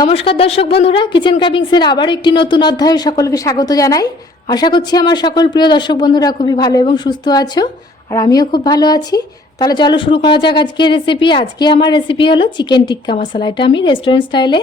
নমস্কার দর্শক বন্ধুরা কিচেন কাটিংসের আবার একটি নতুন অধ্যায়ে সকলকে স্বাগত জানাই। আশা করছি আমার সকল প্রিয় দর্শক বন্ধুরা খুবই ভালো এবং সুস্থ আছো, আর আমিও খুব ভালো আছি। তাহলে চলো শুরু করা যাক আজকের রেসিপি আজকে আমার রেসিপি হলো চিকেন টিক্কা মশলা। এটা আমি রেস্টুরেন্ট স্টাইলে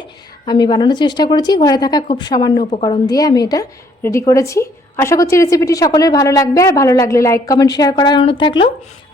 আমি বানানোর চেষ্টা করেছি। ঘরে থাকা খুব সামান্য উপকরণ দিয়ে আমি এটা রেডি করেছি। আশা করছি রেসিপিটি সকলের ভালো লাগবে। আর ভালো লাগলে লাইক কমেন্ট শেয়ার করার অনুরোধ থাকল।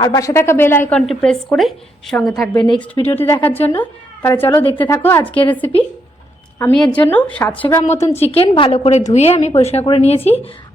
আর পাশে থাকা বেল আইকনটি প্রেস করে সঙ্গে থাকবে নেক্সট ভিডিওটি দেখার জন্য। তাহলে চলো দেখতে থাকো আজকের রেসিপি আমি এর জন্য সাতশো গ্রাম মতন চিকেন ভালো করে ধুয়ে আমি পরিষ্কার করে নিয়েছি,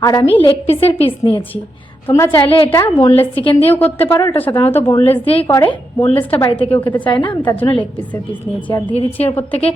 আর আমি লেগ পিসের পিস নিয়েছি। তোমরা চাইলে এটা বোনলেস চিকেন দিয়েও করতে পারো, এটা সাধারণত বোনলেস দিয়েই করে। বোনলেসটা বাড়িতে কেউ খেতে চায় না, আমি তার জন্য লেগ পিসের পিস নিয়েছি। আর দিয়ে দিচ্ছি এরপর থেকে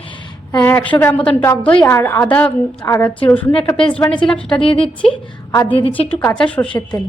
একশো গ্রাম মতন টক দই আর আদা, আর হচ্ছে রসুনের একটা পেস্ট বানিয়েছিলাম, সেটা দিয়ে দিচ্ছি। আর দিয়ে দিচ্ছি একটু কাঁচা সর্ষের তেল।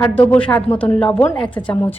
আর দেবো স্বাদ মতন লবণ, এক চা চামচ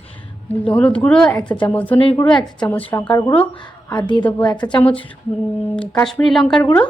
হলুদ গুঁড়ো, এক চা চামচ ধনের গুঁড়ো, এক চা চামচ লঙ্কার গুঁড়ো আর দিয়ে দেবো একটা চামচ কাশ্মীরি লঙ্কার গুঁড়ো,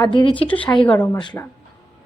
আর দিয়ে দিচ্ছি একটু শাহি গরম মশলা।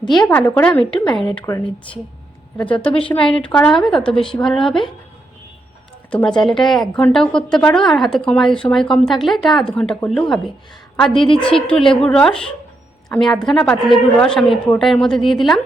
দিয়ে ভালো করে আমি একটু ম্যারিনেট করে নিচ্ছি। এটা যত বেশি ম্যারিনেট করা হবে, তত বেশি ভালো হবে। তোমরা চাইলে এটা এক ঘন্টাও করতে পারো, আর হাতে কমায়, সময় কম থাকলে এটা আধ ঘণ্টা করলেও হবে। আর দিয়ে দিচ্ছি একটু লেবুর রস। আমি আধখানা পাতি লেবুর রস আমি পুরোটা এর মধ্যে দিয়ে দিলাম।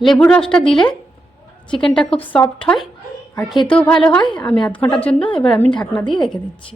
লেবুর রসটা দিলে চিকেনটা খুব সফট হয়, আর খেতেও ভালো হয়। আমি আধ ঘণ্টার জন্য এবার আমি ঢাকনা দিয়ে রেখে দিচ্ছি।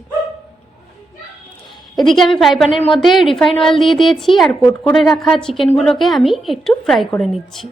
এদিকে আমি ফ্রাই প্যানের মধ্যে রিফাইন অয়েল দিয়ে দিয়েছি আর কোট করে রাখা চিকেনগুলোকে আমি একটু ফ্রাই করে নিচ্ছি।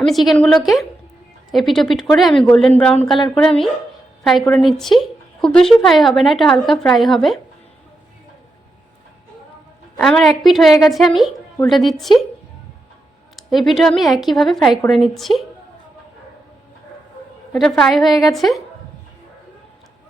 আমি চিকেনগুলোকে এপিট ওপিট করে আমি গোল্ডেন ব্রাউন কালার করে আমি ফ্রাই করে নিচ্ছি। খুব বেশি ফ্রাই হবে না, এটা হালকা ফ্রাই হবে। আমার এক পিঠ হয়ে গেছে, আমি উল্টে দিচ্ছি। এই পিঠও আমি একইভাবে ফ্রাই করে নিচ্ছি। এটা ফ্রাই হয়ে গেছে।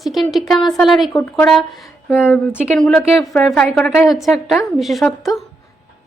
চিকেন টিক্কা মশালার এই কোট করা চিকেনগুলোকে ফ্রাই করাটাই হচ্ছে একটা বিশেষত্ব।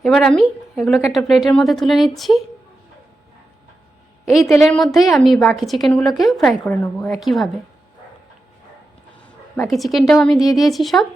এবার আমি এগুলোকে একটা প্লেটের মধ্যে তুলে নিচ্ছি। এই তেলের মধ্যেই আমি বাকি চিকেনগুলোকে ফ্রাই করে নেব একইভাবে। বাকি চিকেনটাও আমি দিয়ে দিয়েছি সব।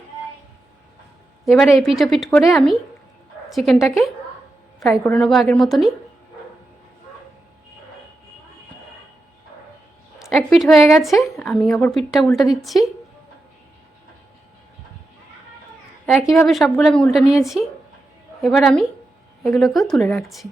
এবারে এপিট ওপিট করে আমি চিকেনটাকে ফ্রাই করে নেব আগের মতনই। এক পিঠ হয়ে গেছে, আমি অপর পিঠটা উল্টে দিচ্ছি। একইভাবে সবগুলো আমি উল্টে নিয়েছি, এবার আমি এগুলোকেও তুলে রাখছি।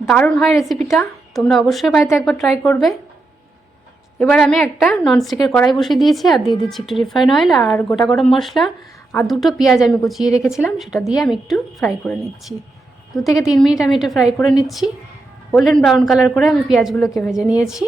দারুণ হয় রেসিপিটা তোমরা অবশ্যই বাড়িতে একবার ট্রাই করবে। এবার আমি একটা ননস্টিকের কড়াই বসিয়ে দিয়েছি, আর দিয়ে দিচ্ছি একটু রিফাইন অয়েল আর গোটা গরম মশলা, আর দুটো পেঁয়াজ আমি কুচিয়ে রেখেছিলাম, সেটা দিয়ে আমি একটু ফ্রাই করে নিচ্ছি। দু থেকে তিন মিনিট আমি এটা ফ্রাই করে নিচ্ছি। গোল্ডেন ব্রাউন কালার করে আমি পেঁয়াজগুলোকে ভেজে নিয়েছি।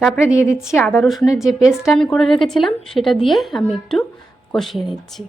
তারপরে দিয়ে দিচ্ছি আদা রসুনের যে পেস্টটা আমি করে রেখেছিলাম, সেটা দিয়ে আমি একটু কষিয়ে নিচ্ছি।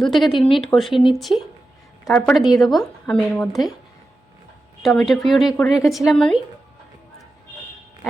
দু থেকে তিন মিনিট কষিয়ে নিচ্ছি। তারপরে দিয়ে দেবো আমি এর মধ্যে টমেটো পিউরি করে রেখেছিলাম আমি।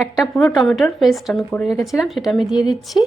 একটা পুরো টমেটোর পেস্ট আমি করে রেখেছিলাম, সেটা আমি দিয়ে দিচ্ছি।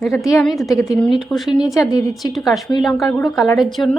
এটা দিয়ে আমি দু থেকে তিন মিনিট কষিয়ে নিয়েছি, আর দিয়ে দিচ্ছি একটু কাশ্মীরি লঙ্কার গুঁড়ো কালারের জন্য।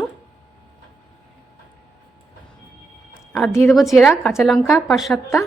আর দিয়ে দেবো চেরা, কাঁচা লঙ্কা পাঁচ সাতটা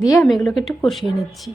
দিয়ে আমি এগুলোকে একটু কষিয়ে নিচ্ছি।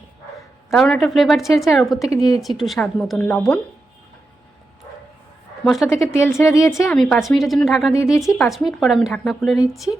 দারুণ একটা ফ্লেভার ছেড়েছে আর ওপর থেকে দিয়ে দিচ্ছি একটু স্বাদ মতন লবণ। মশলা থেকে তেল ছেড়ে দিয়েছে, আমি পাঁচ মিনিটের জন্য ঢাকনা দিয়ে দিয়েছি, পাঁচ মিনিট পর আমি ঢাকনা খুলে নিচ্ছি।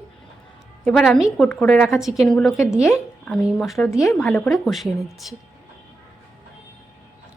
এবার আমি কোট করে রাখা চিকেনগুলোকে দিয়ে আমি মশলা দিয়ে ভালো করে কষিয়ে নিচ্ছি।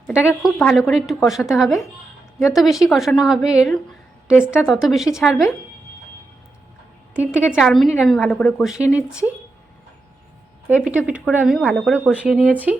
এটাকে খুব ভালো করে একটু কষাতে হবে। যত বেশি কষানো হবে, এর টেস্টটা তত বেশি ছাড়বে। তিন থেকে চার মিনিট আমি ভালো করে কষিয়ে নিচ্ছি। এপিট পিট করে আমি ভালো করে কষিয়ে নিয়েছি।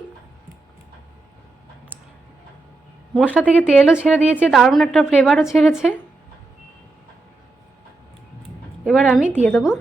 মশলা থেকে তেলও ছেড়ে দিয়েছে, দারুণ একটা ফ্লেভারও ছেড়েছে। এবার আমি দিয়ে দেবো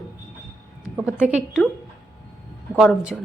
ওপর থেকে একটু গরম জল।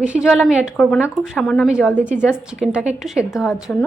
বেশি জল আমি অ্যাড করব না, খুব সামান্য আমি জল দিয়েছি জাস্ট চিকেনটাকে একটু সেদ্ধ হওয়ার জন্য।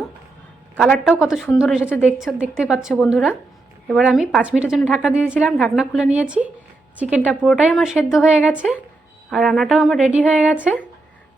কালারটাও কত সুন্দর এসেছে দেখছ, দেখতে পাচ্ছ বন্ধুরা। এবার আমি পাঁচ মিনিটের জন্য ঢাকনা দিয়েছিলাম, ঢাকনা খুলে নিয়েছি। চিকেনটা পুরোটাই আমার সেদ্ধ হয়ে গেছে আর রান্নাটাও আমার রেডি হয়ে গেছে।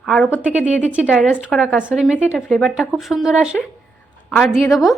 আর ওপর থেকে দিয়ে দিচ্ছি ডাইরেস্ট করা কাসুরি মেথি, এটা ফ্লেভারটা খুব সুন্দর আসে। আর দিয়ে দেবো,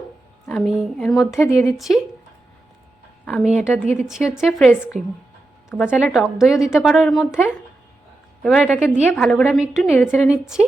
আমি এর মধ্যে দিয়ে দিচ্ছি, আমি এটা দিয়ে দিচ্ছি হচ্ছে ফ্রেশ ক্রিম তোমরা চাইলে টক দইও দিতে পারো এর মধ্যে। এবার এটাকে দিয়ে ভালো করে আমি একটু নেড়ে চেড়ে নিচ্ছি।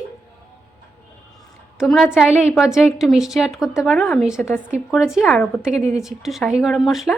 তোমরা চাইলে এই পর্যায়ে একটু মিষ্টি অ্যাড করতে পারো। আমি সেটা স্কিপ করেছি। আর ওপর থেকে দিয়ে দিচ্ছি একটু শাহি গরম মশলা।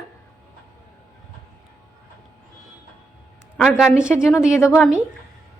আর গার্নিশের জন্য দিয়ে দেবো আমি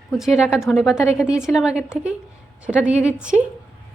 কুচিয়ে রাখা ধনে পাতা রেখে দিয়েছিলাম আগের থেকেই। সেটা দিয়ে দিচ্ছি।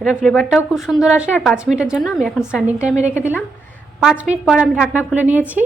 এটা ফ্লেভারটাও খুব সুন্দর আসে। আর পাঁচ মিনিটের জন্য আমি এখন স্ট্যান্ডিং টাইমে রেখে দিলাম। পাঁচ মিনিট পর আমি ঢাকনা খুলে নিয়েছি।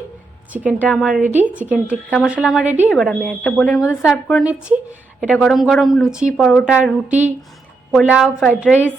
চিকেনটা আমার রেডি চিকেন টিক্কা মশলা আমার রেডি এবার আমি একটা বোলের মধ্যে সার্ভ করে নিচ্ছি। এটা গরম গরম লুচি, পরোটা, রুটি, পোলাও ফ্রাইড রাইস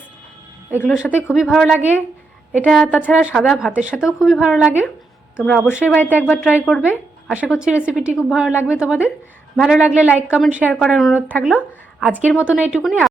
এগুলোর সাথে খুবই ভালো লাগে। এটা তাছাড়া সাদা ভাতের সাথেও খুবই ভালো লাগে। তোমরা অবশ্যই বাড়িতে একবার ট্রাই করবে। আশা করছি রেসিপিটি খুব ভালো লাগবে তোমাদের। ভালো লাগলে লাইক কমেন্ট শেয়ার করার অনুরোধ থাকল। আজকের মতন এইটুকুনি।